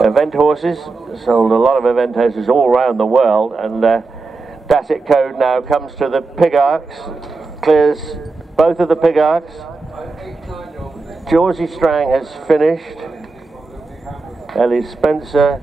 event horses. Sold a lot of event horses all around the world, and uh, Dassett Code now comes to the pig arcs, clears both of the pig arcs. Georgie Strang has finished. Ellie Spencer.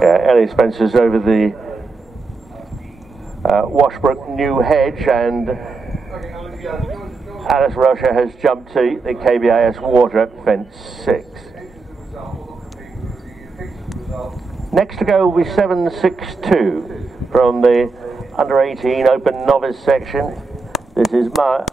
Yeah, Ellie Spencer's over the uh, Washbrook New Hedge and Alice Rocha has jumped to the KBIS water at fence 6. Next to go will be 762 from the under 18 open novice section. This is Ma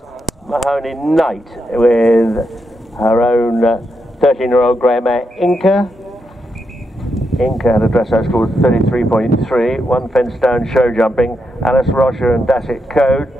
Mahoney Knight with her own 13 year old grey mare Inca. Inca had a dressage score of 33.3, one fence down show jumping. Alice Rocha and Dassett Code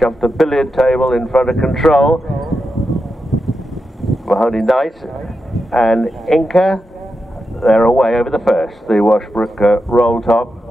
jumped the billiard table in front of control. Mahoney Knight and Inca, they're away over the first, the Washbrook uh, roll top.